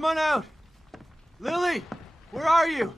Come on out! Lily! Where are you?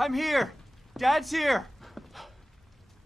I'm here! Dad's here!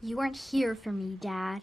You weren't here for me, Dad.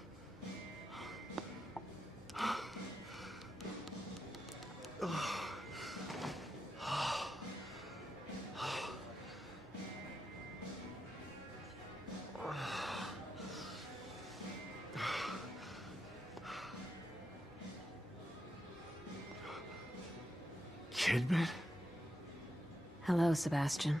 Hello, Sebastian.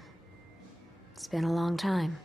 It's been a long time.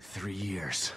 Three years.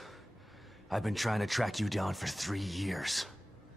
I've been trying to track you down for three years.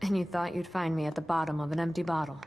And you thought you'd find me at the bottom of an empty bottle.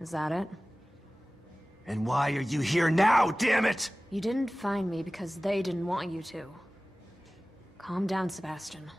Is that it? And why are you here now, damn it? You didn't find me because they didn't want you to. Calm down, Sebastian.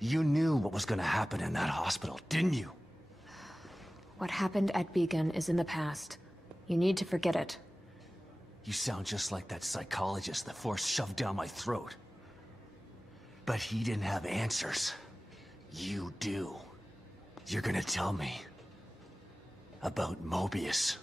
You knew what was gonna happen in that hospital, didn't you? What happened at Beacon is in the past. You need to forget it. You sound just like that psychologist the Force shoved down my throat. But he didn't have answers. You do. You're gonna tell me about Mobius.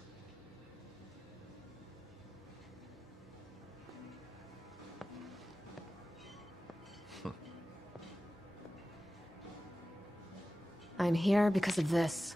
I'm here because of this.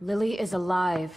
Lily is alive,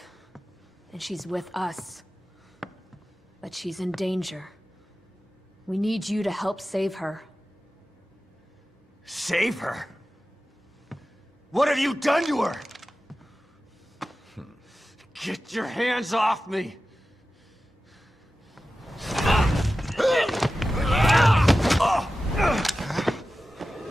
and she's with us. But she's in danger. We need you to help save her. Save her? What have you done to her? Get your hands off me!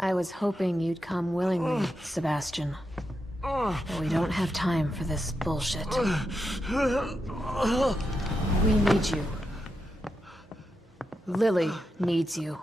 I was hoping you'd come willingly, Sebastian. But we don't have time for this bullshit. We need you. Lily needs you.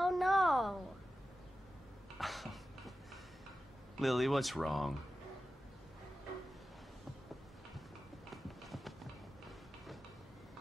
Oh no! Lily, what's wrong?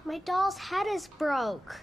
My doll's head is broke.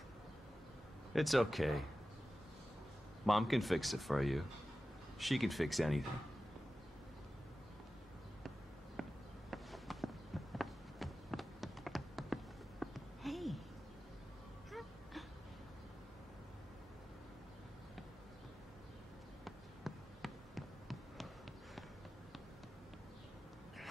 It's okay. Mom can fix it for you. She can fix anything. Hey.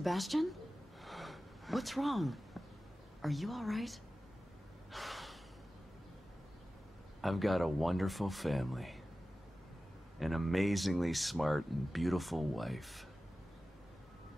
Sebastian? What's wrong? Are you all right? I've got a wonderful family. An amazingly smart and beautiful wife.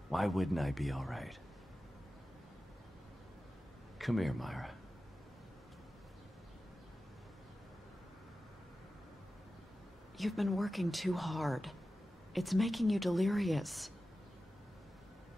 Why wouldn't I be all right? Come here, Myra. You've been working too hard. It's making you delirious.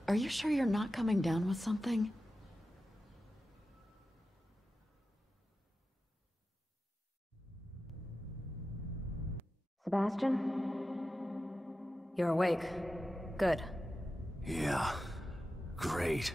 Are you sure you're not coming down with something? Sebastian? You're awake. Good. Yeah. Great.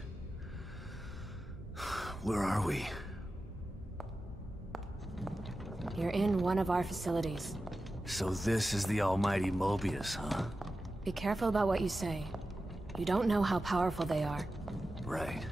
Where are we? You're in one of our facilities. So this is the almighty Mobius, huh? Be careful about what you say. You don't know how powerful they are. Right.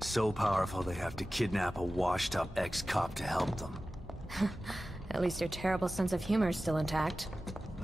So powerful they have to kidnap a washed-up ex-cop to help them. At least your terrible sense of humor is still intact.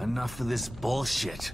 Enough of this bullshit.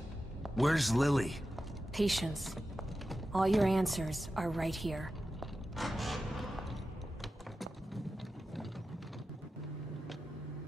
Where's Lily? Patience. All your answers are right here.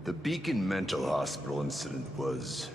The Beacon Mental Hospital incident was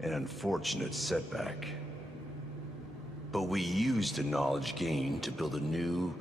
an unfortunate setback. But we used the knowledge gained to build a new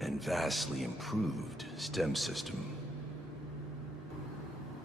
and vastly improved STEM system.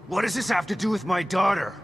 What does this have to do with my daughter?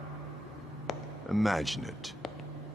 Imagine it.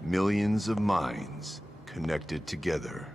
Millions of minds connected together.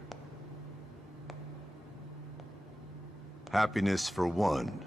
Happiness for one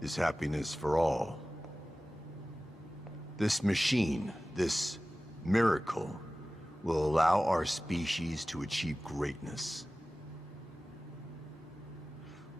is happiness for all. This machine, this miracle, will allow our species to achieve greatness.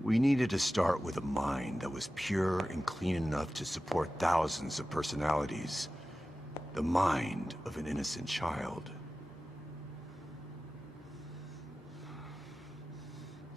We needed to start with a mind that was pure and clean enough to support thousands of personalities. The mind of an innocent child.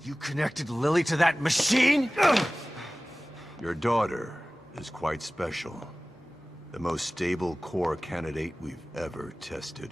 You connected Lily to that machine? Your daughter is quite special. The most stable core candidate we've ever tested.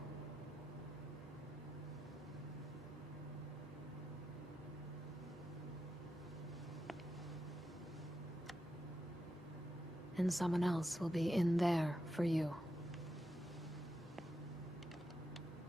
And someone else will be in there for you.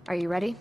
Are you ready?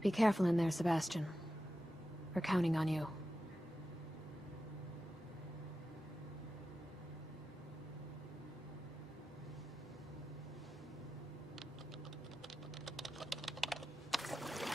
Be careful in there, Sebastian. We're counting on you.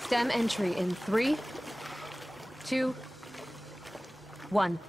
Stem entry in three, two, one.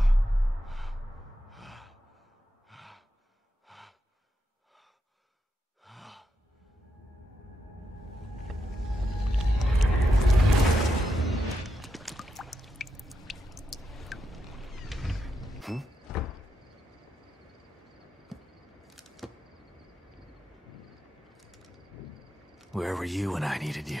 You when I needed you?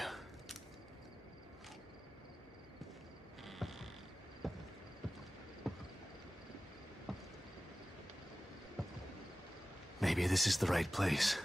Maybe this is the right place.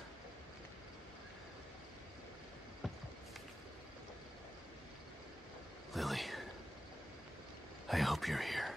Lily, I hope you're here.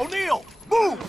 O'Neal, move!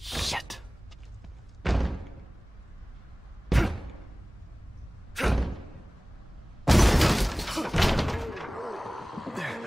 Shit.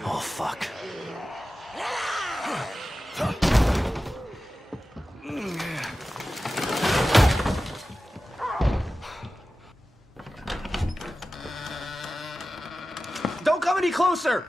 Oh, fuck. Don't come any closer!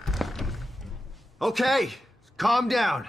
Okay, calm down.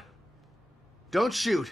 Don't shoot.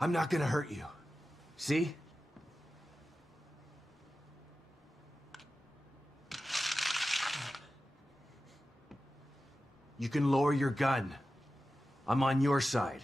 I'm not gonna hurt you. See? You can lower your gun. I'm on your side.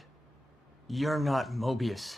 You're not Mobius.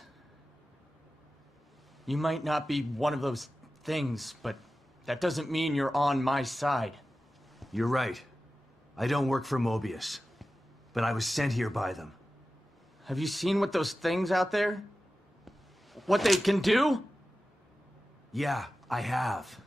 You might not be one of those things, but that doesn't mean you're on my side. You're right. I don't work for Mobius. But I was sent here by them. Have you seen what those things out there? What they can do? Yeah, I have.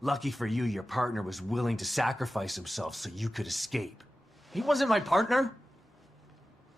Lucky for you, your partner was willing to sacrifice himself so you could escape. He wasn't my partner.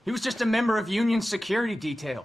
He was just a member of Union security detail.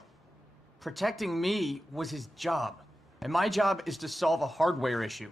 Protecting me was his job, and my job is to solve a hardware issue.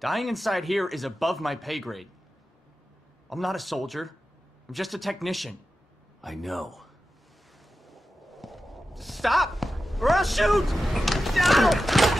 Dying inside here is above my pay grade. I'm not a soldier. I'm just a technician. I know. Stop! Or I'll shoot! Ow!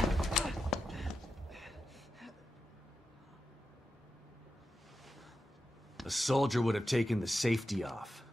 A soldier would have taken the safety off.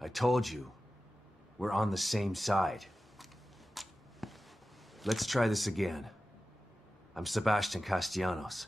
I told you, we're on the same side. Let's try this again. I'm Sebastian Castellanos.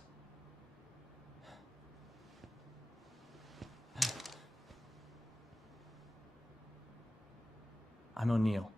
I'm O'Neal.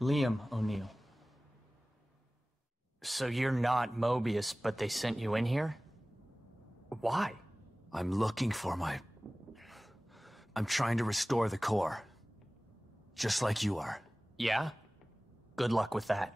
Liam O'Neal. So you're not Mobius, but they sent you in here? Why? I'm looking for my... I'm trying to restore the core. Just like you are. Yeah? Good luck with that.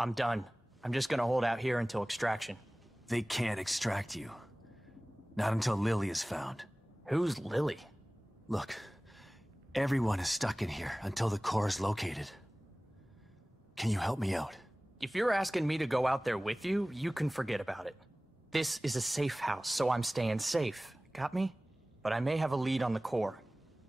I'm done. I'm just gonna hold out here until extraction. They can't extract you. Not until Lily is found. Who's Lily? Look, everyone is stuck in here until the core is located. Can you help me out? If you're asking me to go out there with you, you can forget about it. This is a safe house, so I'm staying safe. Got me? But I may have a lead on the core.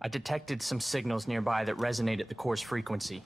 I detected some signals nearby that resonate at the core's frequency.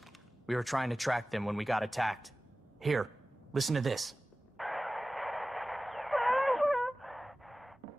We were trying to track them when we got attacked. Here, listen to this.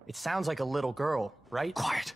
It sounds like a little girl, right? Quiet.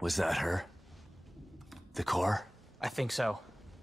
Was that her? The core? I think so.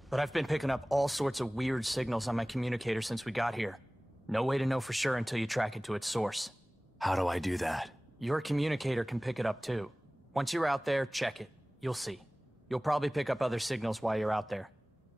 But I've been picking up all sorts of weird signals on my communicator since we got here. No way to know for sure until you track it to its source. How do I do that? Your communicator can pick it up too. Once you're out there, check it. You'll see. You'll probably pick up other signals while you're out there.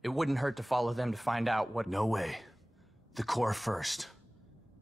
It wouldn't hurt to follow them to find out what- No way. The core first.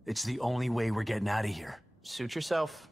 It's the only way we're getting out of here. Suit yourself.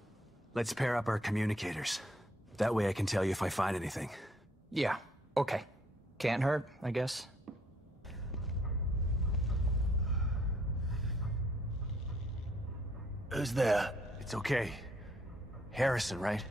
Let's pair up our communicators. That way I can tell you if I find anything. Yeah, okay. Can't hurt, I guess. Who's there? It's okay. Harrison, right?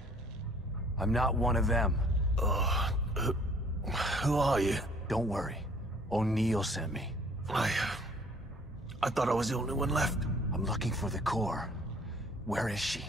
I'm not one of them. Uh, who are you? Don't worry. O'Neal sent me. I... I thought I was the only one left. I'm looking for the core. Where is she?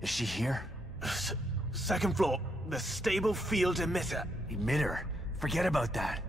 Is she here? S second floor, the stable field emitter. Emitter? Forget about that.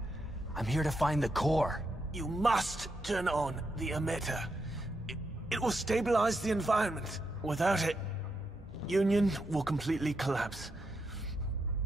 I'm here to find the core. You must turn on the emitter. It, it will stabilize the environment. Without it, Union will completely collapse.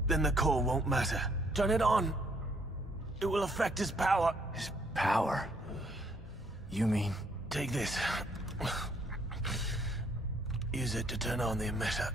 Then the core won't matter. Turn it on. It will affect his power. His power? You mean... Take this. Use it to turn on the emitter.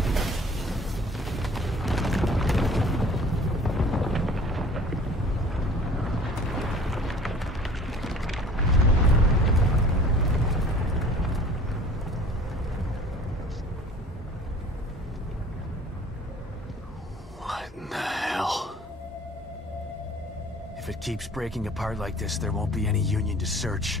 Breaking apart like this, there won't be any Union to search.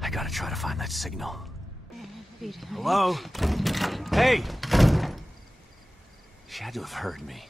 I gotta try to find that signal. Hello? Hey! She had to have heard me.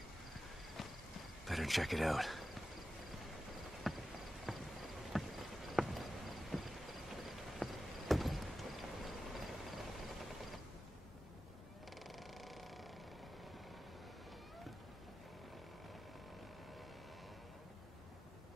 Better check it out.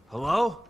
Hello?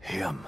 Him.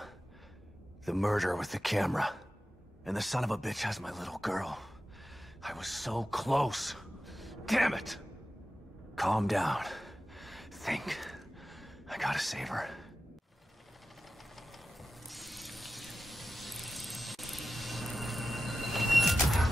The murderer with the camera. And the son of a bitch has my little girl. I was so close. Damn it! Calm down. Think. I gotta save her.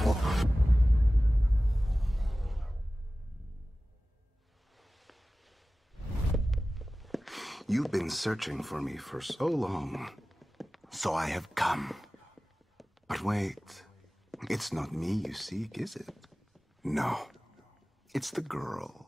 Whoa. Been searching for me for so long. So I have come. But wait. It's not me you seek, is it? No. It's the girl.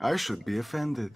I should be offended.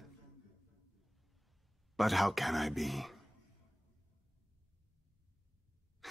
But how can I be?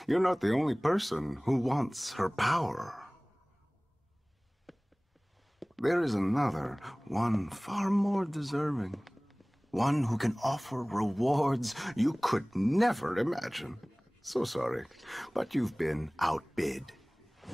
You're not the only person who wants her power. There is another, one far more deserving. One who can offer rewards you could never imagine. So sorry, but you've been outbid.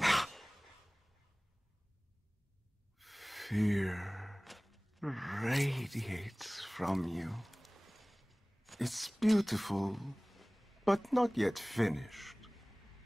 Fear radiates from you. It's beautiful, but not yet finished.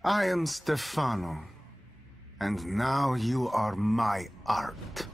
I am Stefano, and now you are my art.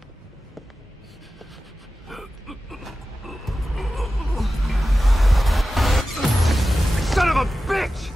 Son of a bitch!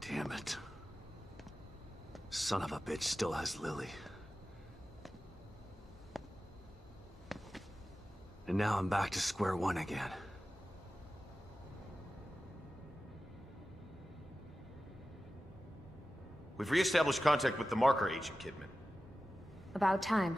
Damn it. Son of a bitch still has Lily. And now I'm back to square one again. We've re-established contact with the marker agent, Kidman. About time.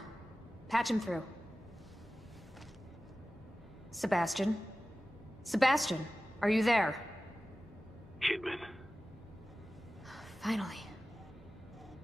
Patch him through. Sebastian? Sebastian, are you there? Kidman. Finally.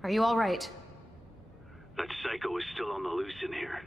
Are you all right? That psycho is still on the loose in here.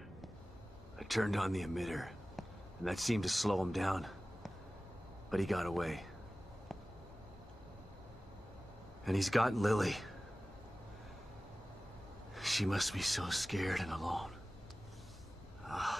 I turned on the emitter, and that seemed to slow him down. But he got away. And he's got Lily. She must be so scared and alone. Ah.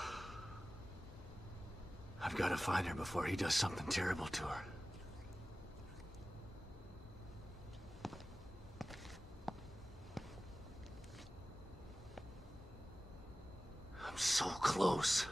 I've got to find her before he does something terrible to her. I'm so close.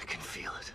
I can feel it.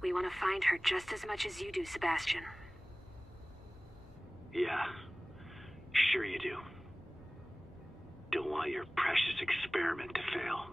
We want to find her just as much as you do, Sebastian. Yeah. Sure you do. Don't want your precious experiment to fail.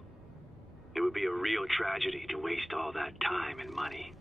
It would be a real tragedy to waste all that time and money.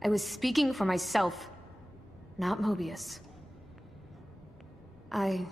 I was speaking for myself, not Mobius. I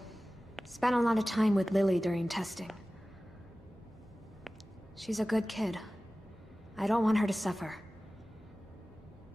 spent a lot of time with Lily during testing. She's a good kid. I don't want her to suffer.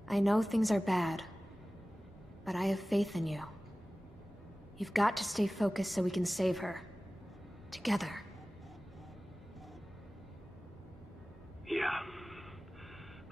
I know things are bad, but I have faith in you. You've got to stay focused so we can save her. Together. Yeah.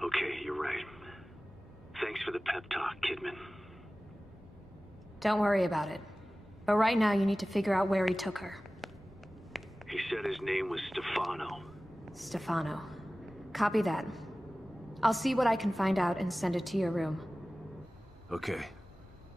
Okay, you're right. Thanks for the pep talk, Kidman. Don't worry about it. But right now you need to figure out where he took her. He said his name was Stefano. Stefano. Copy that. I'll see what I can find out and send it to your room. Okay.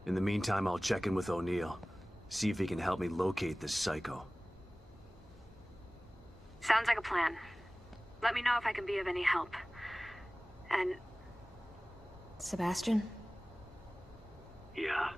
In the meantime, I'll check in with O'Neal. See if he can help me locate this psycho. Sounds like a plan. Let me know if I can be of any help. And... Sebastian? Yeah.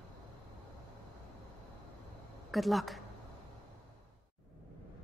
Good luck.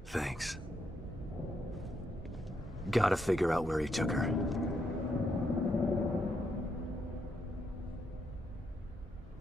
Thanks. Gotta figure out where he took her.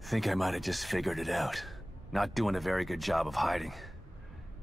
Think I might have just figured it out. Not doing a very good job of hiding.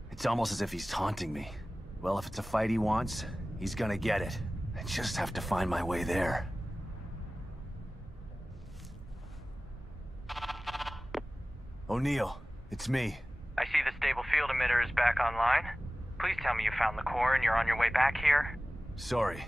It's almost as if he's taunting me. Well, if it's a fight he wants, he's gonna get it. I just have to find my way there. O'Neal, it's me. I see the stable field emitter is back online. Please tell me you found the core and you're on your way back here. Sorry.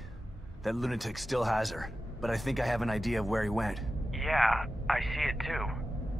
That lunatic still has her, but I think I have an idea of where he went. Yeah, I see it too.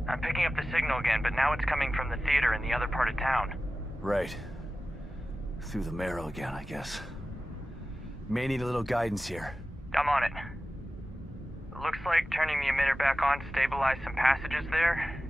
I'm picking up the signal again, but now it's coming from the theater in the other part of town. Right. Through the marrow again, I guess. May need a little guidance here. I'm on it. Looks like turning the emitter back on stabilized some passages there.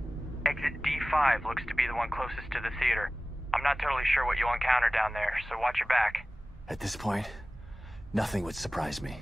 Exit D5 looks to be the one closest to the theater. I'm not totally sure what you'll encounter down there, so watch your back. At this point, nothing would surprise me.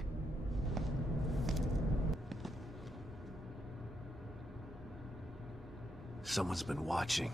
Someone's been watching.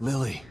Lily.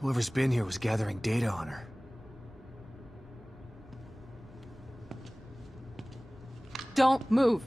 Whoever's been here was gathering data on her. Don't move.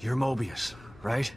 You're Mobius, right?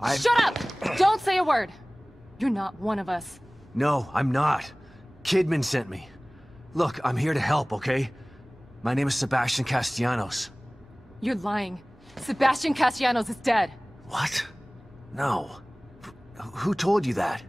I. Shut up! Don't say a word. You're not one of us. No, I'm not. Kidman sent me. Look, I'm here to help, okay? My name is Sebastian Castellanos. You're lying. Sebastian Castellanos is dead. What? No. Who told you that?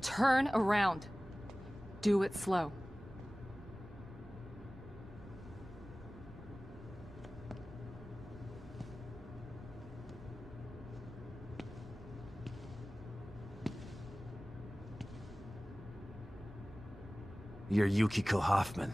Turn around. Do it slow. You're Yukiko Hoffman.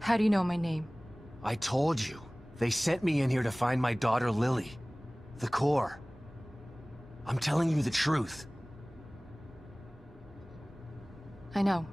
How do you know my name? I told you. They sent me in here to find my daughter Lily. The core. I'm telling you the truth. I know.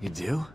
You do?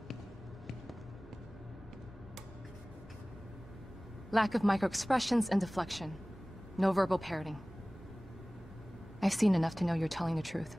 Lack of microexpressions and deflection. No verbal parroting. I've seen enough to know you're telling the truth.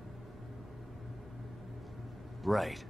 Right.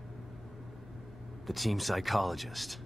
The team psychologist.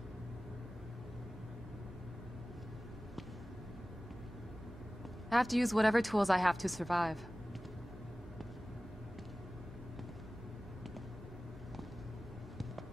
I have to use whatever tools I have to survive.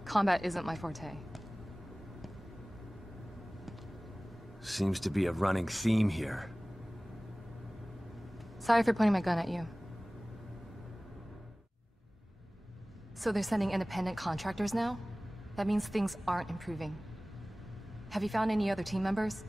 Combat isn't my forte. Seems to be a running theme here. Sorry for pointing my gun at you. So they're sending independent contractors now? That means things aren't improving. Have you found any other team members?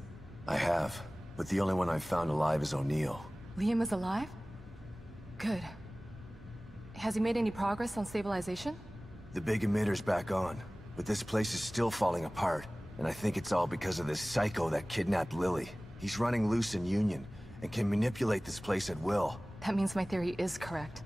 I have, but the only one I've found alive is O'Neal. Liam is alive? Good. Has he made any progress on stabilization? The big emitter's back on, but this place is still falling apart. And I think it's all because of this psycho that kidnapped Lily. He's running loose in Union, and can manipulate this place at will. That means my theory is correct.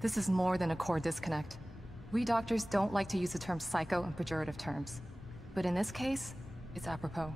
This is more than a core disconnect. We doctors don't like to use the term psycho in pejorative terms. But in this case, it's apropos.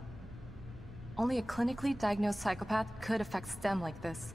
Only a clinically diagnosed psychopath could affect STEM like this.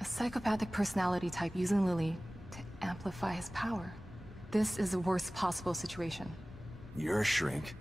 A psychopathic personality type using Lily to amplify his power. This is the worst possible situation. You're a shrink.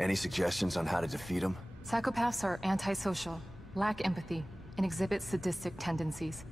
Any suggestions on how to defeat him? Psychopaths are antisocial, lack empathy, and exhibit sadistic tendencies.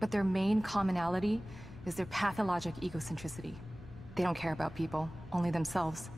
But their main commonality is their pathologic egocentricity. They don't care about people, only themselves.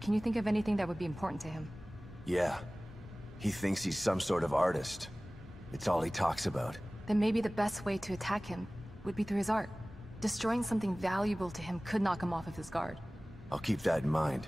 Can you think of anything that would be important to him? Yeah. He thinks he's some sort of artist. It's all he talks about. Then maybe the best way to attack him would be through his art. Destroying something valuable to him could knock him off of his guard. I'll keep that in mind.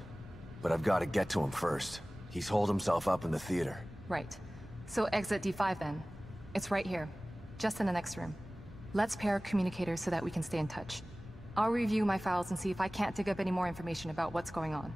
But I've got to get to him first. He's holed himself up in the theater. Right. So exit D5 then. It's right here. Just in the next room. Let's pair communicators so that we can stay in touch. I'll review my files and see if I can't dig up any more information about what's going on.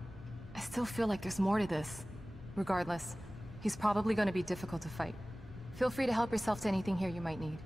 I still feel like there's more to this. Regardless, he's probably going to be difficult to fight. Feel free to help yourself to anything here you might need.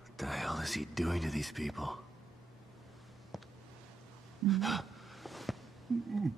What the hell is he doing to these people? Mm-hmm. Mm-hmm.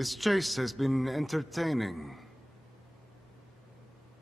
This chase has been entertaining.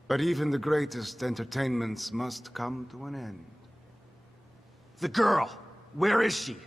But even the greatest entertainments must come to an end. The girl! Where is she?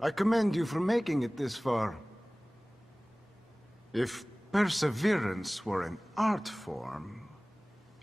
I commend you for making it this far. If perseverance were an art form,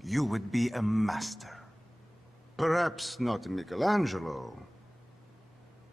you would be a master. Perhaps not Michelangelo,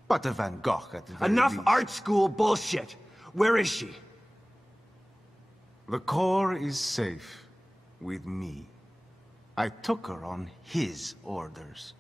but a Van Gogh at the Enough least. art school bullshit! Where is she? The core is safe with me. I took her on his orders.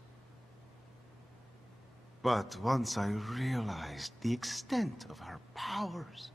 But once I realized the extent of her powers,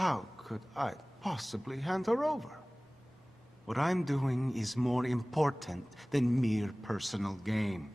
how could I possibly hand her over? What I'm doing is more important than mere personal gain.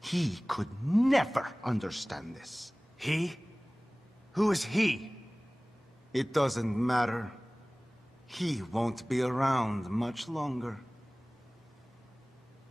He could never understand this. He? Who is he? It doesn't matter. He won't be around much longer.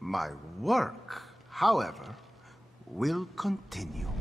My work, however, will continue.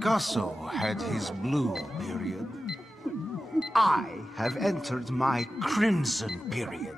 Picasso had his blue period. I have entered my crimson period.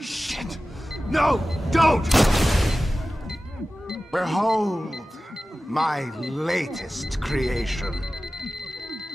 Shit! No! Don't! Behold, my latest creation.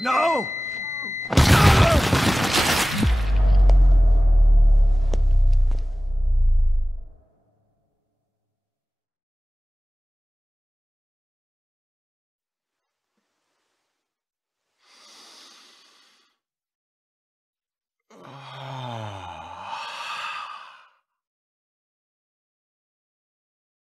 No!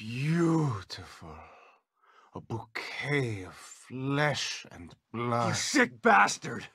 Beautiful. A bouquet of flesh and blood. You sick bastard!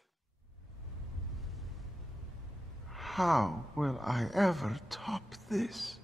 How will I ever top this?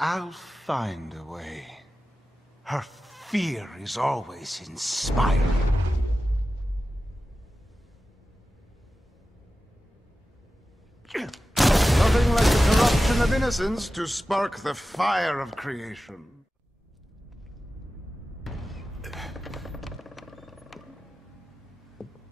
I'll find a way. Her fear is always inspiring. Nothing like the corruption of innocence to spark the fire of creation.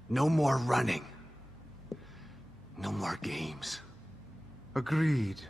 No more running. No more games. Agreed.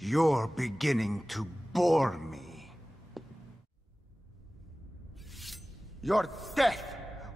You're beginning to bore me. Your death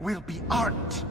will be art.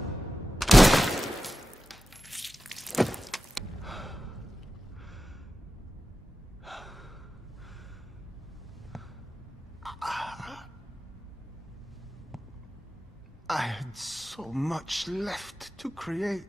I had so much left to create.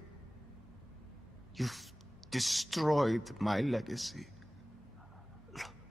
You've destroyed my legacy.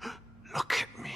L- Look at me.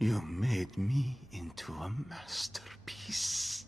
You made me into a masterpiece.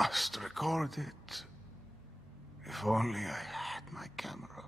Must record it. If only I had my camera.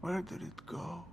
Where did it go?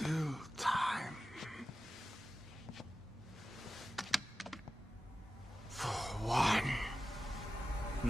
Still time. For one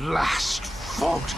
last photo.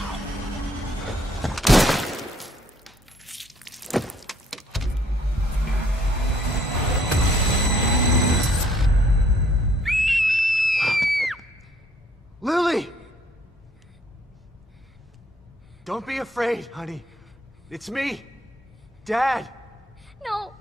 Lily! Don't be afraid, honey. It's me, Dad. No,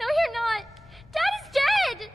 no, you're not. Dad is dead.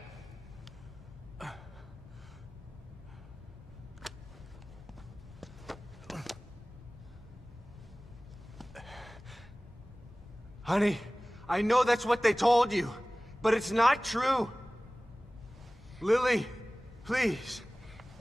Honey, I know that's what they told you, but it's not true. Lily, please.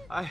I...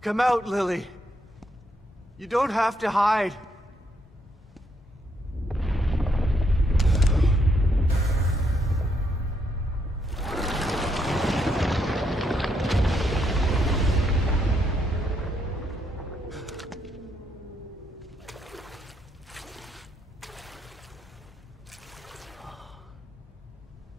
Come out, Lily. You don't have to hide.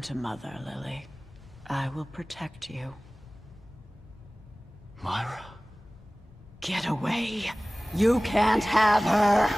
Come to Mother, Lily. I will protect you. Myra? Get away. You can't have her.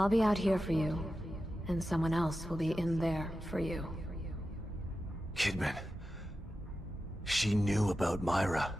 I'll be out here for you, and someone else will be in there for you. Kidman. She knew about Myra.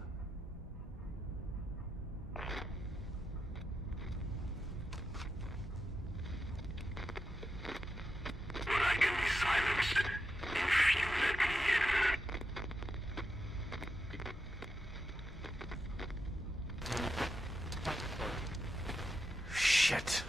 Shit.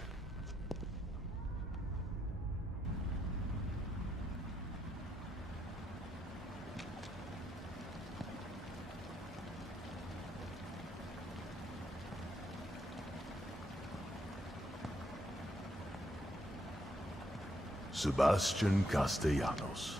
Sebastian Castellanos.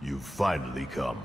You've finally come.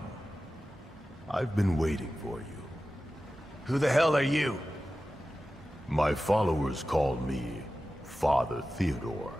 I've been waiting for you. Who the hell are you? My followers call me Father Theodore.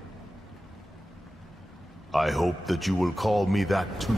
I hope that you will call me that too,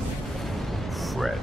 Fred.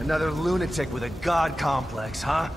Another lunatic with a god complex, huh?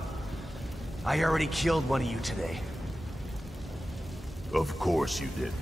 I already killed one of you today. Of course you did.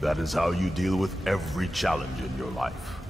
That is how you deal with every challenge in your life.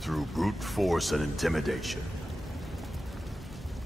Through brute force and intimidation.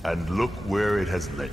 And look where it has led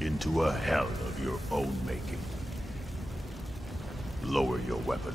you. Into a hell of your own making. Lower your weapon.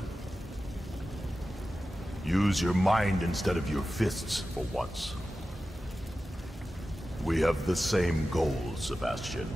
Use your mind instead of your fists for once. We have the same goals, Sebastian.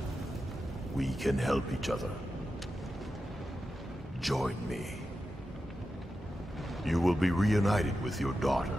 We can help each other. Join me. You will be reunited with your daughter.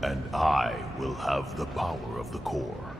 And I will have the power of the core.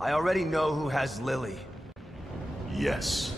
I already know who has Lily. Yes.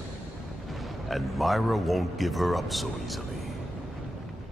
And Myra won't give her up so easily.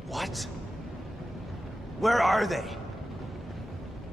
What? Where are they?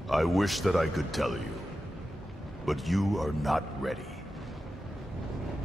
I wish that I could tell you. But you are not ready.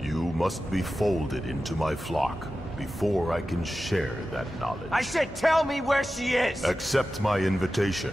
You must be folded into my flock before I can share that knowledge. I said tell me where she is! Accept my invitation.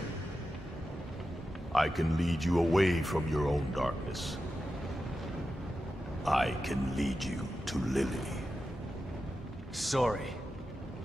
I can lead you away from your own darkness. I can lead you to Lily. Sorry.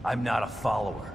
I'm not a follower.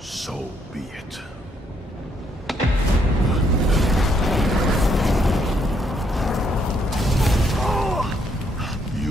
So be it.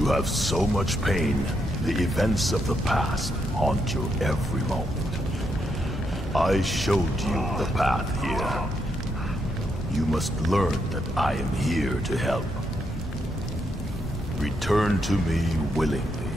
You have so much pain, the events of the past haunt you every moment. I showed you the path here. You must learn that I am here to help. Return to me willingly.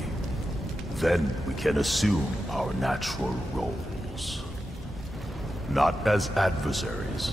Then we can assume our natural roles. Not as adversaries,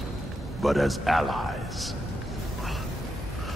but as allies.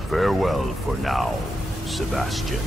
Farewell for now, Sebastian.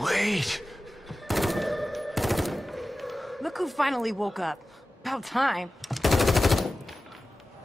Wait! Look who finally woke up. About time.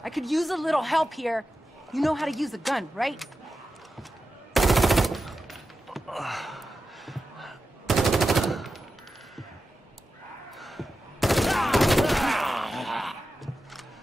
I could use a little help here. You know how to use a gun, right?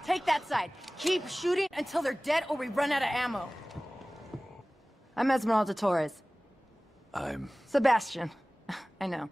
Take that side. Keep shooting until they're dead or we run out of ammo. I'm Esmeralda Torres. I'm... Sebastian. I know.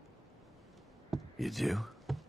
You do?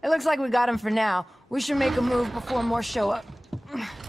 It looks like we got him for now. We should make a move before more show up.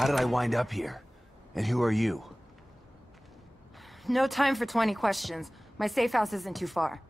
How did I wind up here? And who are you? No time for 20 questions. My safe house isn't too far.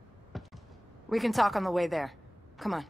We can talk on the way there. Come on.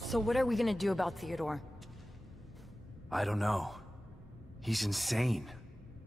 So what are we gonna do about Theodore? I don't know. He's insane.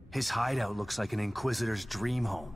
His hideout looks like an Inquisitor's dream home.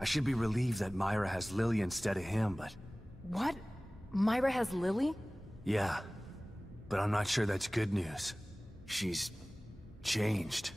I should be relieved that Myra has Lily instead of him, but... What? Myra has Lily? Yeah. But I'm not sure that's good news. She's... changed.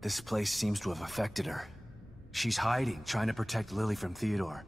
This place seems to have affected her. She's hiding, trying to protect Lily from Theodore.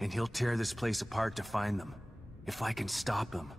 And he'll tear this place apart to find them. If I can stop him,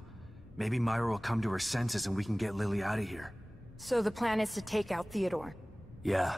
maybe Myra will come to her senses and we can get Lily out of here. So the plan is to take out Theodore? Yeah.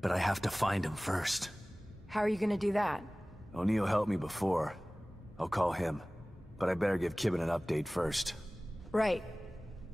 But I have to find him first. How are you gonna do that? O'Neal helped me before. I'll call him. But I better give Kidman an update first. Right.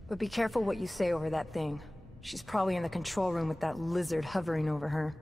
But be careful what you say over that thing. She's probably in the control room with that lizard hovering over her.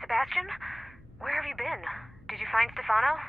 Sebastian? Where have you been? Did you find Stefano?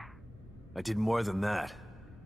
I did more than that.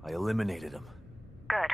I eliminated him. Good.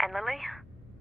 And Lily?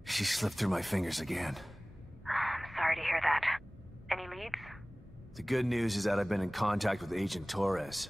She slipped through my fingers again. Sorry to hear that. Any leads? The good news is that I've been in contact with Agent Torres.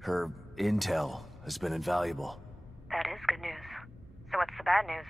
Her intel has been invaluable. That is good news. So what's the bad news?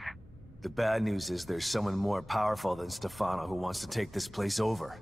The bad news is there's someone more powerful than Stefano who wants to take this place over.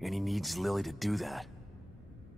And he needs Lily to do that.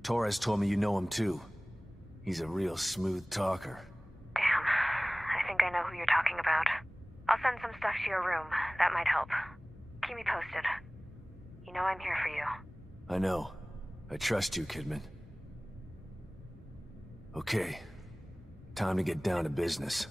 Torres told me you know him too. He's a real smooth talker. Damn. I think I know who you're talking about. I'll send some stuff to your room. That might help. Keep me posted. You know I'm here for you. I know. I trust you, Kidman. Okay. Time to get down to business.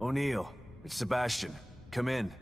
O'Neal, it's Sebastian. Come in.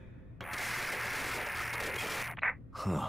Huh.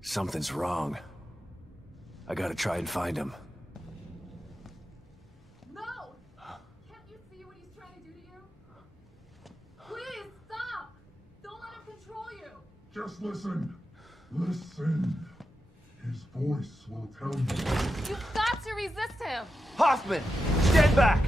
Something's wrong. I gotta try and find him. No! Can't you see what he's trying to do to you? Please, stop! Don't let him control you! Just listen. Listen. His voice will tell you. You've got to resist him! Hoffman! Stand back!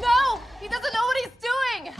No! He doesn't know what he's doing!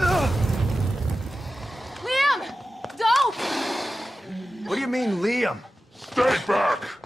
Ugh. Liam! Don't! What do you mean, Liam? Stay back!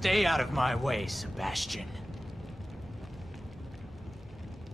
Stay out of my way, Sebastian.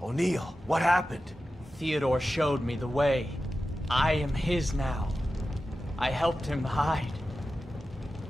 O'Neal, what happened? Theodore showed me the way. I am his now. I helped him hide.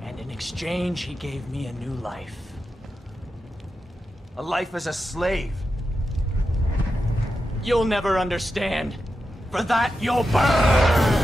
And in exchange, he gave me a new life. A life as a slave. You'll never understand. For that, you'll burn!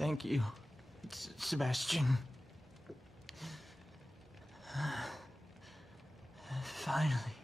Thank you, S Sebastian. Finally,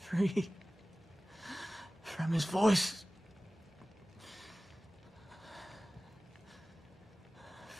free from his voice.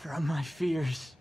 From my fears.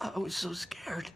I was so scared.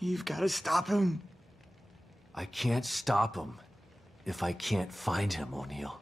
You've got to stop him. I can't stop him if I can't find him, O'Neal.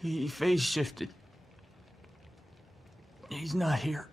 He phase shifted. He's not here.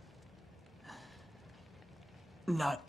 Not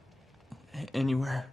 anywhere.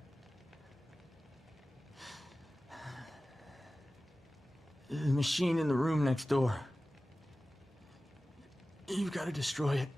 The machine in the room next door. You've got to destroy it.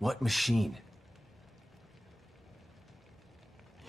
What machine?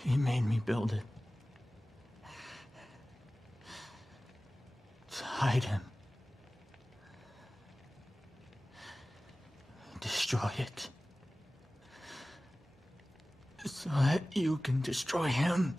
He made me build it. To hide him. Destroy it. So that you can destroy him.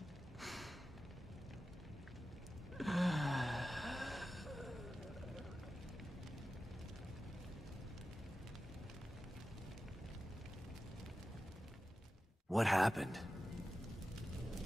What happened?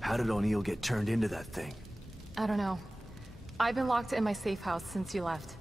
How did O'Neal get turned into that thing? I don't know. I've been locked in my safe house since you left.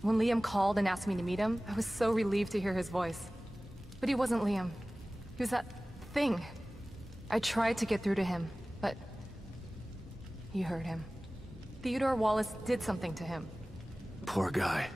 When Liam called and asked me to meet him, I was so relieved to hear his voice. But he wasn't Liam. He was that thing. I tried to get through to him, but... You heard him. Theodore Wallace did something to him. Poor guy.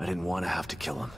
I didn't want to have to kill him.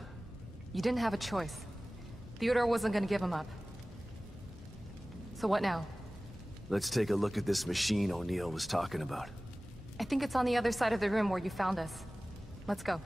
You didn't have a choice. Theodore wasn't gonna give him up. So what now? Let's take a look at this machine O'Neal was talking about. I think it's on the other side of the room where you found us. Let's go.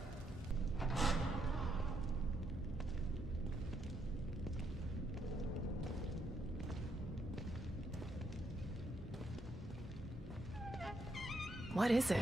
What is it?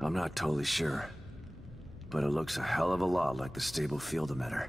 I'm not totally sure. But it looks a hell of a lot like the stable field emitter.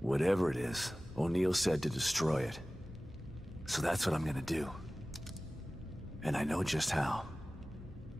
Whatever it is, O'Neal said to destroy it. So that's what I'm gonna do. And I know just how.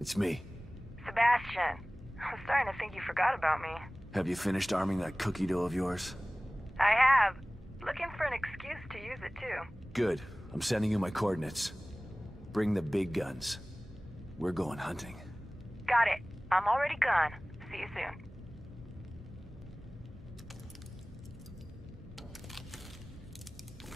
It's me. Sebastian, I'm starting to think you forgot about me. Have you finished arming that cookie dough of yours? I have. Looking for an excuse to use it too. Good. I'm sending you my coordinates. Bring the big guns. We're going hunting. Got it. I'm already gone. See you soon.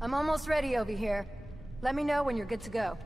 I'm almost ready over here. Let me know when you're good to go.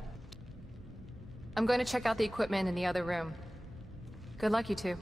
I'm going to check out the equipment in the other room. Good luck, you two.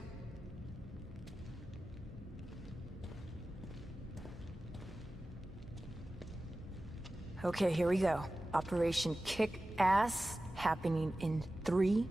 Okay, here we go. Operation Kick Ass happening in three,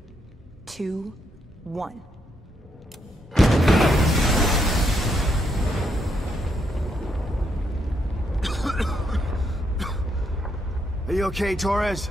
two, one. Are you okay, Torres?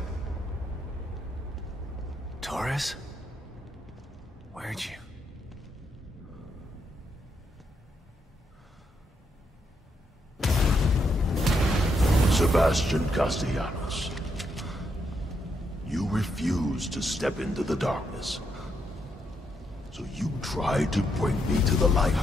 Torres? Where'd you... Sebastian Castellanos. You refused to step into the darkness. So you tried to bring me to the light.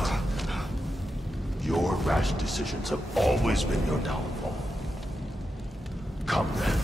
Your rash decisions have always been your downfall. Come then.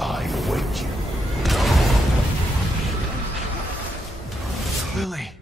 I await you. Lily.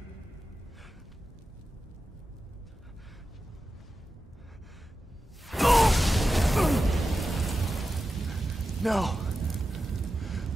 No.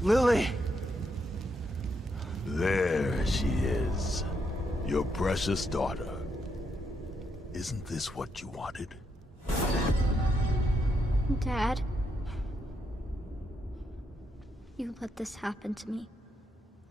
Lily! There she is. Your precious daughter. Isn't this what you wanted? Dad? You let this happen to me.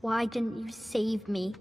Why didn't you save me?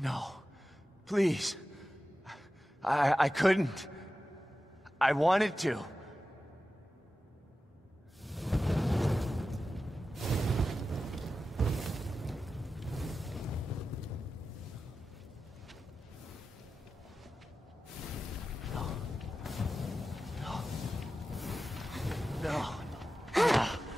No. Please. I... I couldn't. I wanted to.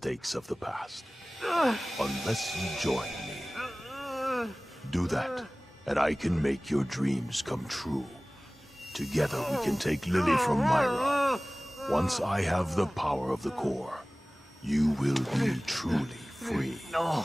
Mistakes of the past. Unless you join me. Do that, and I can make your dreams come true. Together we can take Lily from Myra. Once I have the power of the core, you will be truly free. No.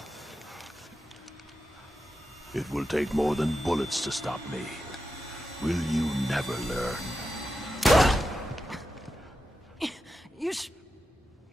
It will take more than bullets to stop me. Will you never learn? You sh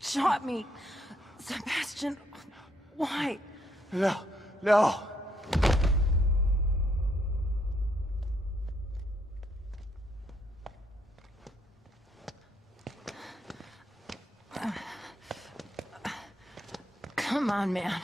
shot me. Sebastian, why? No, no. Come on, man.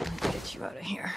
Let me get you out of here.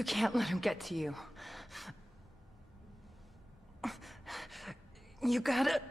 You can't let him get to you. You gotta...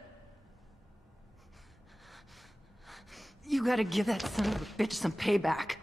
You gotta give that son of a bitch some payback.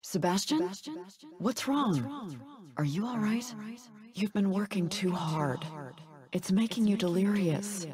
Sebastian? What's wrong? Are you alright? You've been working too hard. It's making you delirious.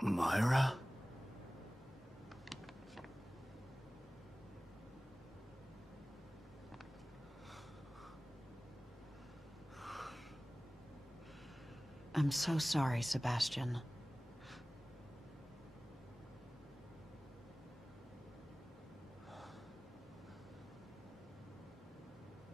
Myra? I'm so sorry, Sebastian.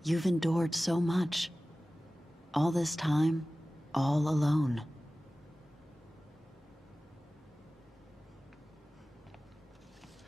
You've endured so much. All this time, all alone.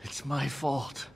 It's my fault.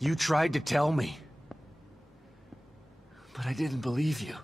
You tried to tell me. But I didn't believe you.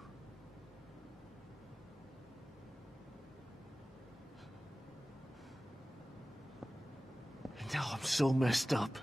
And now I'm so messed up.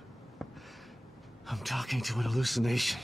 I'm talking to an hallucination.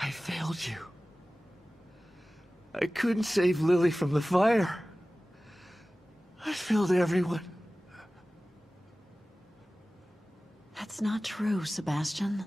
I failed you. I couldn't save Lily from the fire. I failed everyone. That's not true, Sebastian.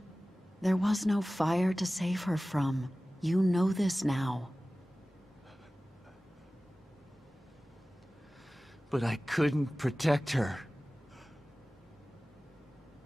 There was no fire to save her from. You know this now. But I couldn't protect her.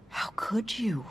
How could you?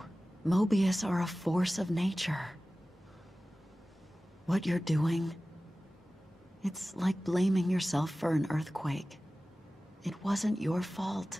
Mobius are a force of nature. What you're doing, it's like blaming yourself for an earthquake. It wasn't your fault.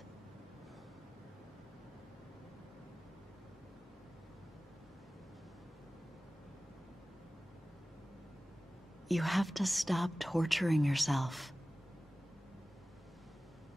You have to stop torturing yourself.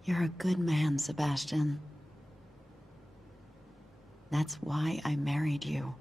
You're a good man, Sebastian. That's why I married you.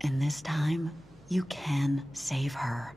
And this time, you can save her.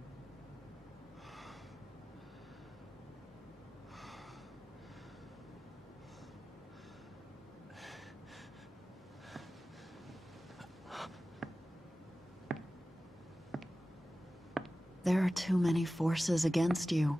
There are too many forces against you.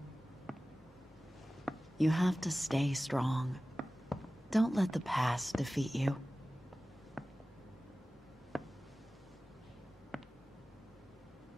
You have to stay strong. Don't let the past defeat you.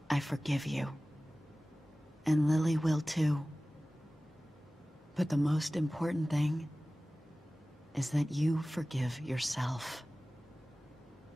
I forgive you. And Lily will too. But the most important thing is that you forgive yourself.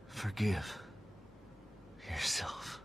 Forgive yourself.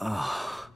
Oh.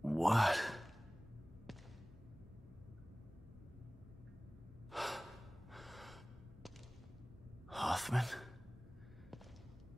What? Hoffman?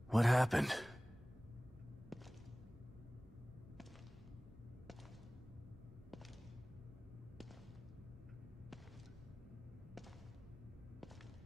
What happened?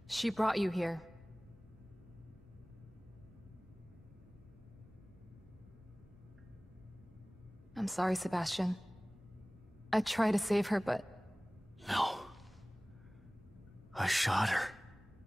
She brought you here. Sorry, Sebastian. I tried to save her, but... No. I shot her.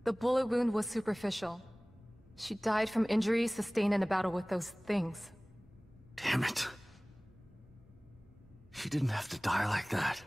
The bullet wound was superficial. She died from injuries sustained in a battle with those things. Damn it. She didn't have to die like that.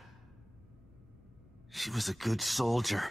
She was a good soldier.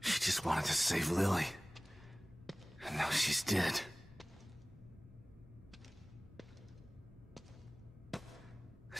She just wanted to save Lily. And now she's dead.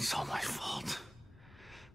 It's all my fault.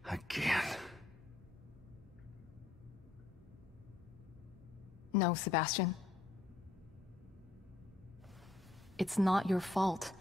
Again. No, Sebastian. It's not your fault.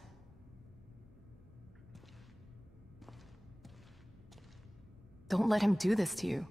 Don't let him do this to you.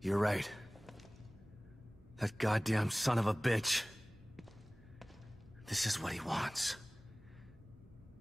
You're right. That goddamn son of a bitch. This is what he wants.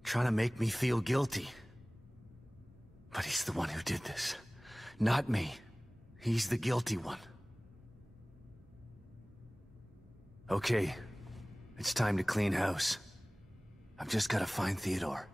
Trying to make me feel guilty. But he's the one who did this. Not me. He's the guilty one. Okay. It's time to clean house. I've just gotta find Theodore.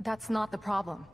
That's not the problem.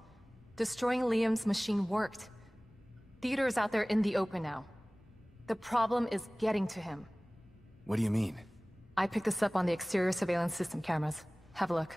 Destroying Liam's machine worked. Theodore's out there in the open now. The problem is getting to him. What do you mean? I picked this up on the exterior surveillance system cameras. Have a look.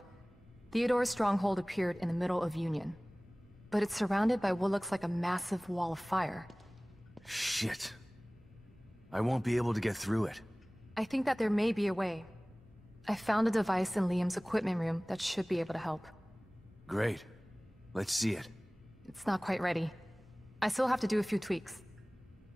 Theodore's stronghold appeared in the middle of Union. But it's surrounded by what looks like a massive wall of fire. Shit. I won't be able to get through it. I think that there may be a way. I found a device in Liam's equipment room that should be able to help. Great. Let's see it. It's not quite ready. I still have to do a few tweaks.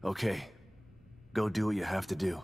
Okay. Go do what you have to do.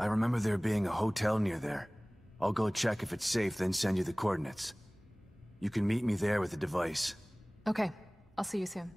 I remember there being a hotel near there. I'll go check if it's safe, then send you the coordinates. You can meet me there with the device. Okay. I'll see you soon.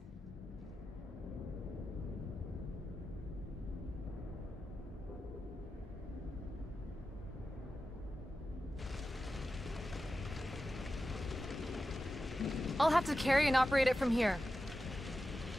I'll have to carry and operate it from here.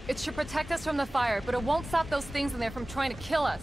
It should protect us from the fire, but it won't stop those things in there from trying to kill us.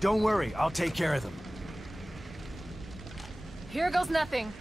Don't worry, I'll take care of them. Here goes nothing.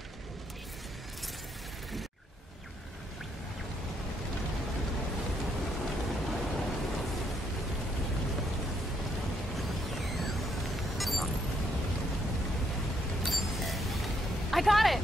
I got it!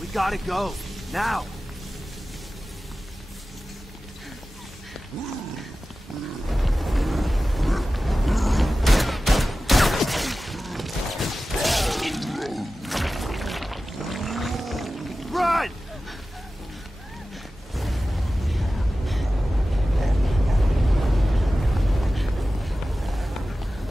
We gotta go. Now!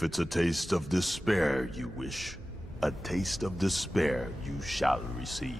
If it's a taste of despair you wish, a taste of despair you shall receive.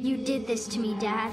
You did this to me, Dad.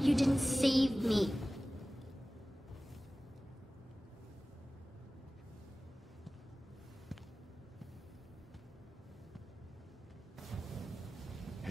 You didn't save me.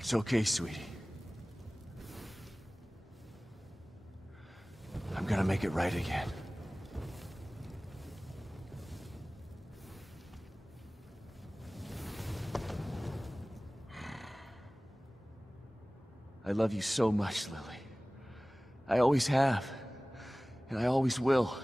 It's okay, sweetie. I'm gonna make it right again. I love you so much, Lily. I always have. And I always will.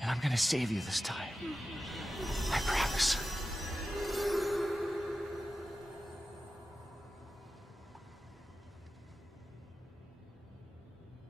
And I'm gonna save you this time. I promise.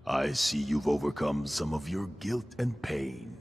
I see you've overcome some of your guilt and pain.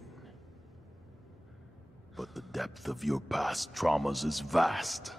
But the depth of your past traumas is vast.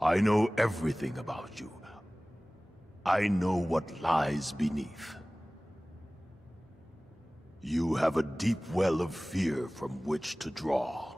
I know everything about you. I know what lies beneath. You have a deep well of fear from which to draw.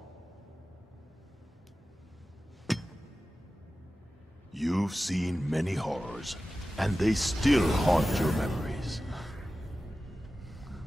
You've seen many horrors, and they still haunt your memories.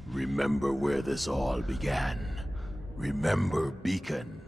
Remember where this all began. Remember Beacon.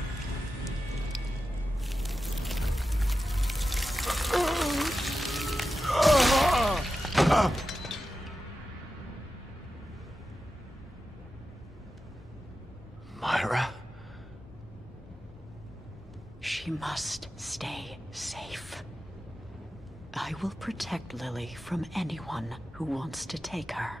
Wants to take her.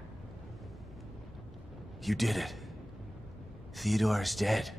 You did it. Theodore is dead.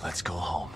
Let's go home.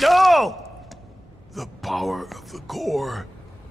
No! The power of the core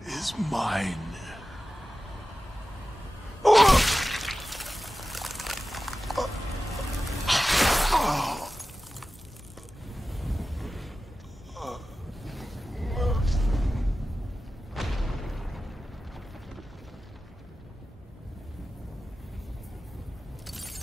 is mine.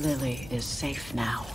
Lily is safe now.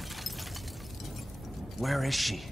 Where is she?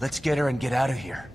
Let's get her and get out of here.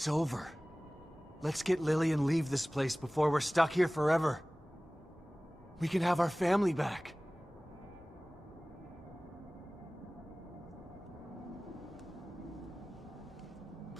It's over. Let's get Lily and leave this place before we're stuck here forever. We can have our family back.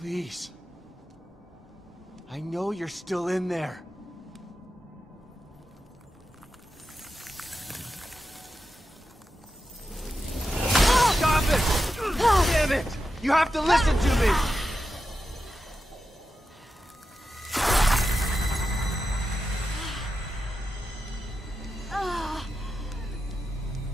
Please. I know you're still in there. Stop it! Damn it! You have to listen to me!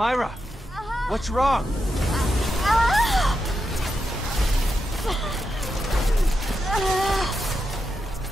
Myra! What's wrong?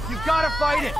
You've gotta fight it!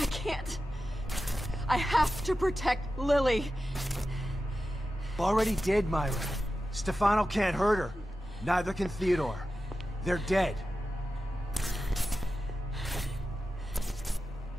I can't. I have to protect Lily. Already did, Myra. Stefano can't hurt her. Neither can Theodore. They're dead.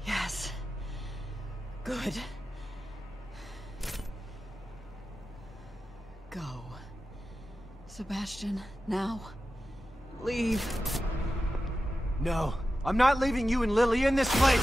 Yes. Good. Go. Sebastian, now. Leave. No, I'm not leaving you and Lily in this place!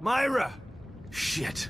Myra! Shit.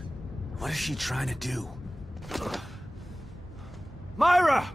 What is she trying to do? Myra!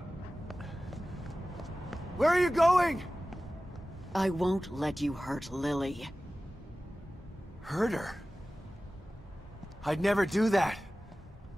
Where are you going? I won't let you hurt Lily. Hurt her? I'd never do that.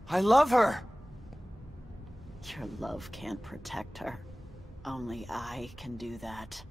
I love her. Your love can't protect her. Only I can do that.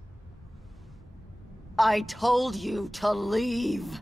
I told you to leave!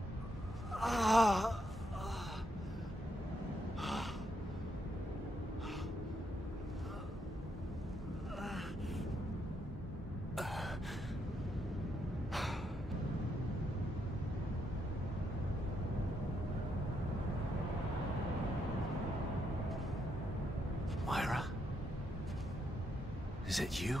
Is it you?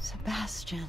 Sebastian.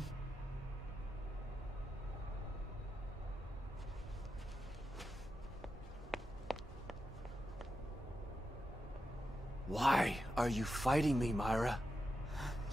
Why are you fighting me, Myra?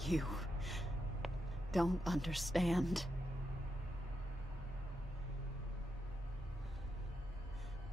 You don't understand.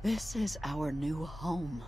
This is our new home.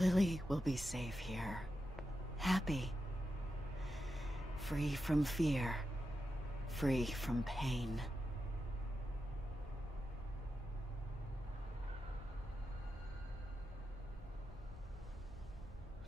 Lily will be safe here. Happy. Free from fear. Free from pain.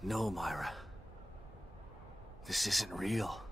No, Myra. This isn't real.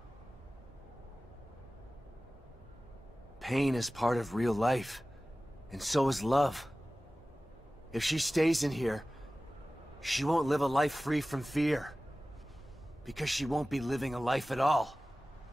Pain is part of real life, and so is love. If she stays in here, she won't live a life free from fear. Because she won't be living a life at all.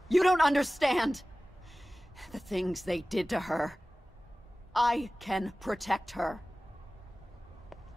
You don't understand! The things they did to her. I can protect her.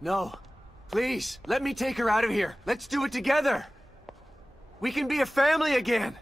No. Please, let me take her out of here. Let's do it together. We can be a family again.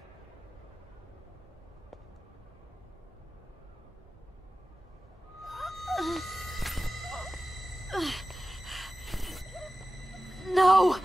No!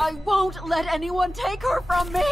I won't let anyone take her from me!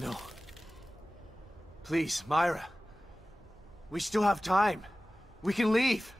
No. Please, Myra. We still have time. We can leave.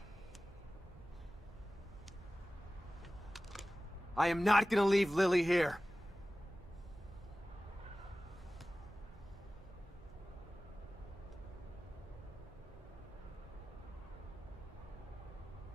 I am not gonna leave Lily here.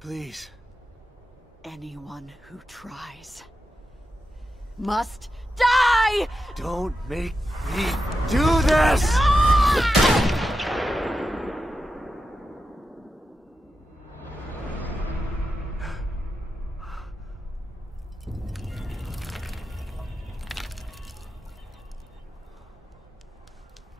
Please. Anyone who tries must die! Don't make me do this! Ah!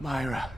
Myra,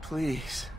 please.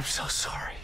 I'm so sorry.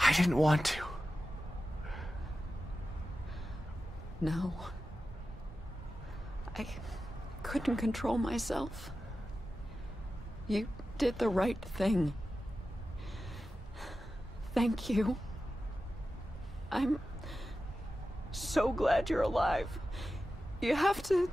I didn't want to. No. I couldn't control myself. You did the right thing. Thank you. I'm so glad you're alive. You have to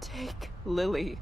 take Lily.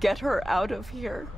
Get her out of here.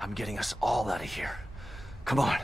I'm getting us all out of here. Come on.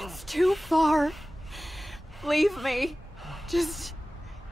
It's too far. Leave me. Just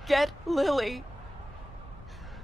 get Lily.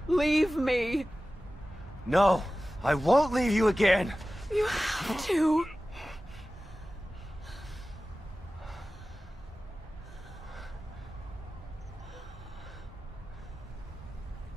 Leave me. No, I won't leave you again. You have to.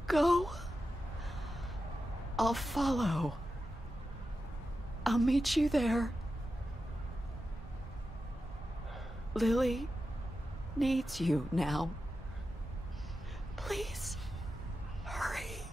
Go. I'll follow. I'll meet you there. Lily needs you now. Please, hurry.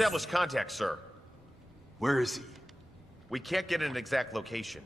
We've contact, sir. Where is he? We can't get an exact location.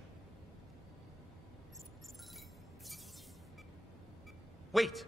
Wait!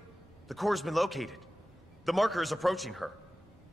The core's been located. The marker is approaching her.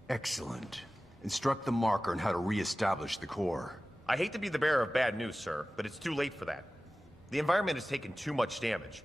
Excellent. Instruct the marker on how to re-establish the core. I hate to be the bearer of bad news, sir, but it's too late for that. The environment has taken too much damage.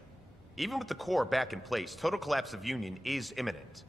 Even with the core back in place, total collapse of Union is imminent.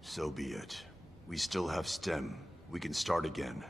So be it. We still have STEM. We can start again.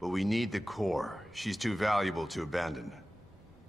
But we need the core. She's too valuable to abandon.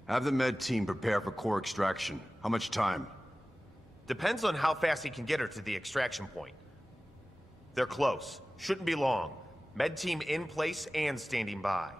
Have the med team prepare for core extraction. How much time? Depends on how fast he can get her to the extraction point. They're close. Shouldn't be long. Med team in place and standing by.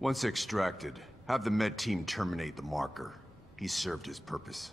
Once extracted, have the med team terminate the marker. He served his purpose.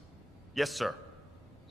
Yes, sir.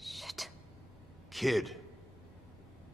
Shit. Kid,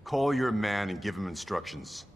call your man and give him instructions.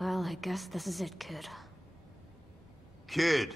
Well, I guess this is it, kid. Kid!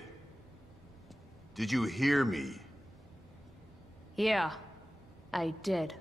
Did you hear me? Yeah, I did.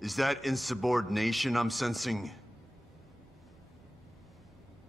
Is that insubordination I'm sensing?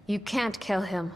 You can't kill him.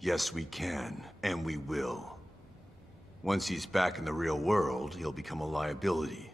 Yes, we can, and we will. Once he's back in the real world, he'll become a liability.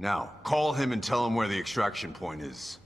Now, call him and tell him where the extraction point is.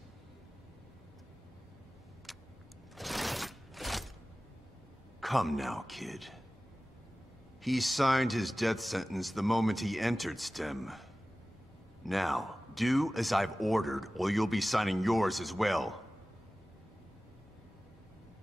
Come now, kid. He signed his death sentence the moment he entered STEM. Now, do as I've ordered, or you'll be signing yours as well.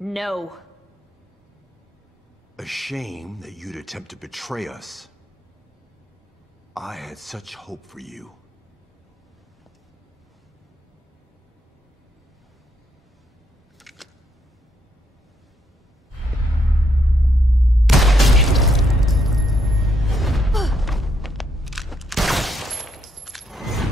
No. A shame that you'd attempt to betray us. I had such hope for you.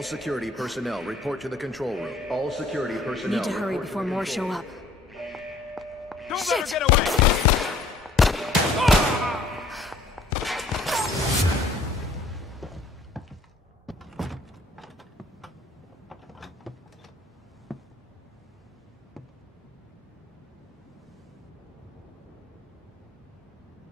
All security personnel report to the control room. All security We personnel. need to hurry before more show room. up. Don't let her get away!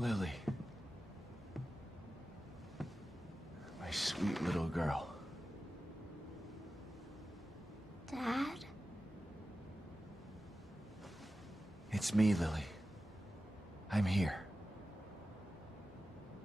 Lily. My sweet little girl. Dad? It's me, Lily. I'm here.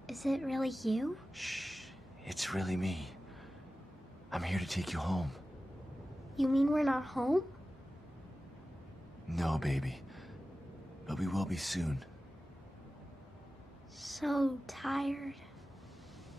Is it really you? Shh. It's really me. I'm here to take you home. You mean we're not home? No, baby. But we will be soon. So tired.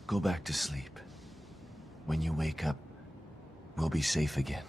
Go back to sleep. When you wake up, we'll be safe again.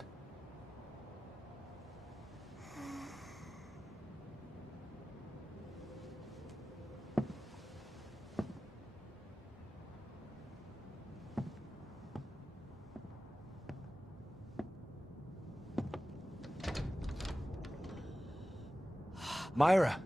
Myra!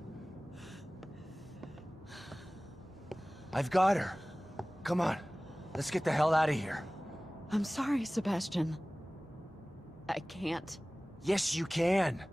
I've got her. Come on. Let's get the hell out of here. I'm sorry, Sebastian. I can't. Yes, you can.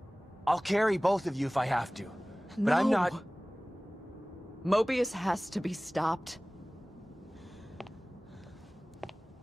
I'll carry both of you if I have to. But I'm not... Mobius has to be stopped.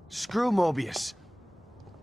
Screw Mobius.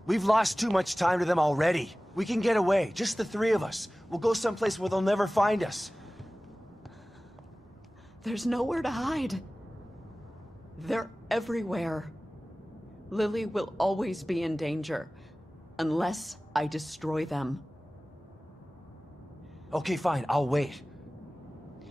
We've lost too much time to them already. We can get away, just the three of us. We'll go someplace where they'll never find us. There's nowhere to hide. They're everywhere. Lily will always be in danger. Unless I destroy them. Okay, fine, I'll wait.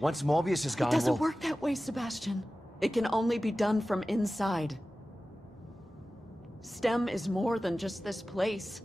Once Mobius is It gone, doesn't we'll... work that way, Sebastian. It can only be done from inside. STEM is more than just this place.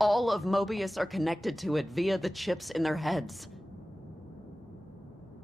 All of Mobius are connected to it via the chips in their heads.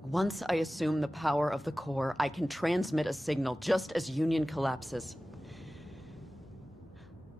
Once I assume the power of the core, I can transmit a signal just as Union collapses.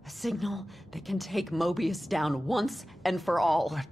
A signal that can take Mobius down once and for all. But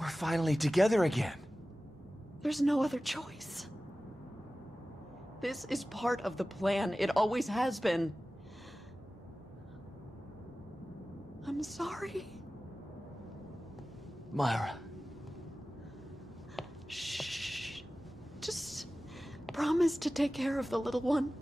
we're finally together again. There's no other choice. This is part of the plan. It always has been. I'm sorry. Myra. Shh. Just promise to take care of the little one.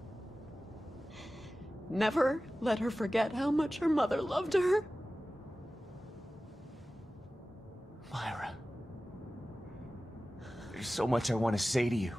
Never let her forget how much her mother loved her. Myra. There's so much I want to say to you.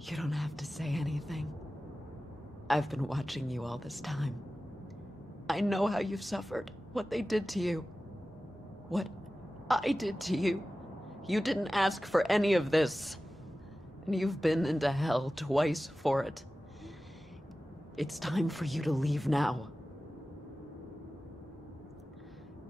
You don't have to say anything. I've been watching you all this time. I know how you've suffered, what they did to you. What I did to you. You didn't ask for any of this. And you've been into hell twice for it. It's time for you to leave now.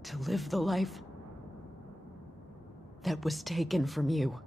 To live the life that was taken from you.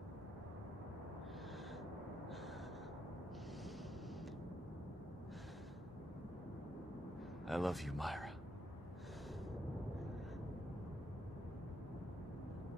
I love you, Myra.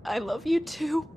I love you too.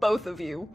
Both of you.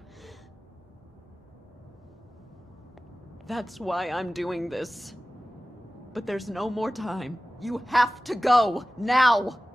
That's why I'm doing this. But there's no more time. You have to go, now!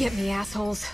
Get me, assholes.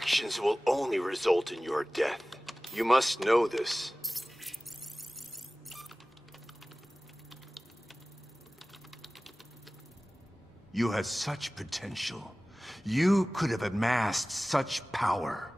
Actions will only result in your death. You must know this. You had such potential. You could have amassed such power.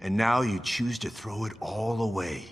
And now you choose to throw it all away.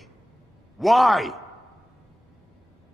Why?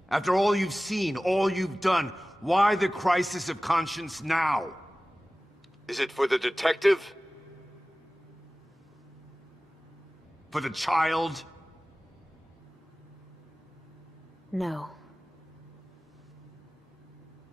After all you've seen, all you've done, why the crisis of conscience now? Is it for the detective? For the child? No.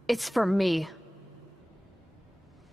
It's for me.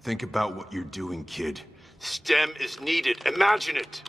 Think about what you're doing, kid. STEM is needed. Imagine it!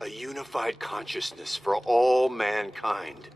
A unified consciousness for all mankind.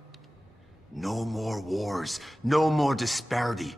No more wars. No more disparity.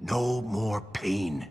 No more pain.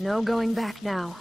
No going back now.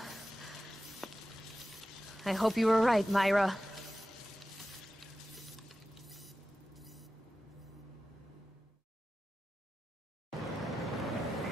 I hope you were right, Myra.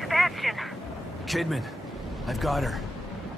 Sebastian, Kidman, I've got her.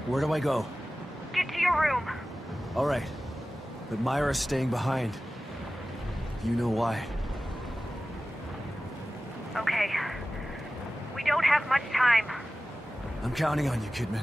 Where do I go? get to your room. All right. But Myra's staying behind. You know why. Okay. We don't have much time. I'm counting on you, Kidman.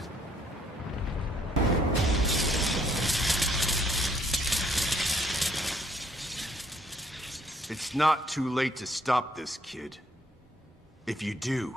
It's not too late to stop this, kid. If you do,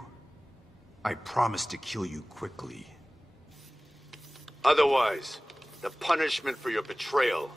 I promise to kill you quickly. Otherwise, the punishment for your betrayal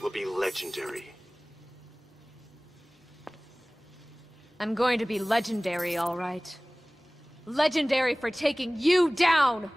will be legendary. I'm going to be legendary, all right. Legendary for taking you down!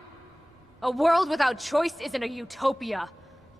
A world without choice isn't a utopia.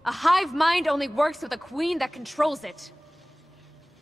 A hive mind only works with a queen that controls it.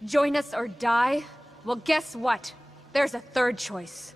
Join us or die? Well, guess what? There's a third choice.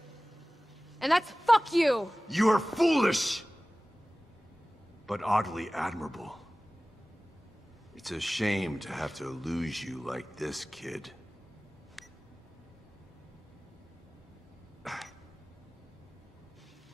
And that's fuck you! You are foolish! But oddly admirable. It's a shame to have to lose you like this, kid.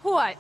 What?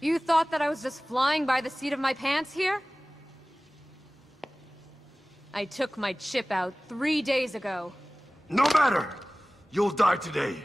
You thought that I was just flying by the seat of my pants here? I took my chip out three days ago. No matter! You'll die today.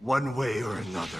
One way or another.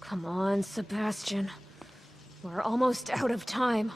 Come on, Sebastian. We're almost out of time.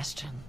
Sebastian.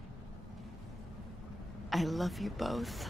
I love you both.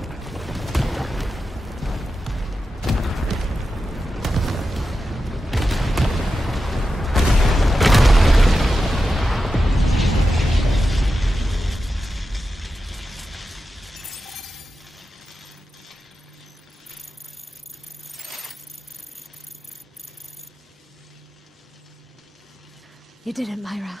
Did it, Myra.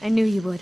I knew you would.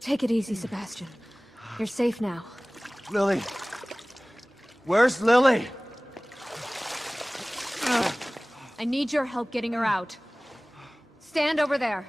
Take it easy, Sebastian. You're safe now. Lily. Where's Lily? I need your help getting her out. Stand over there.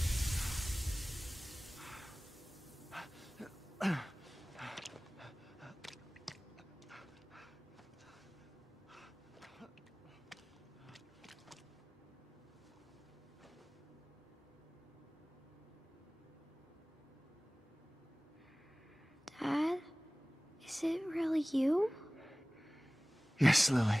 Yes, Lily.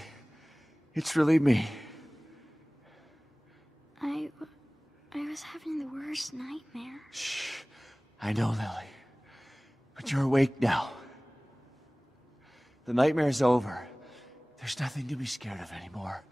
It's really me. I... I was having the worst nightmare. Shh. I know, Lily. But you're awake now. The nightmare's over. There's nothing to be scared of anymore.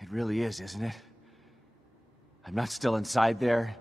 It really is, isn't it? I'm not still inside there,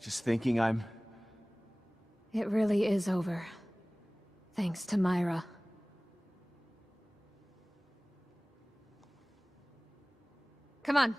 just thinking I'm... It really is over. Thanks to Myra. Come on.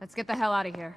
Let's get the hell out of here.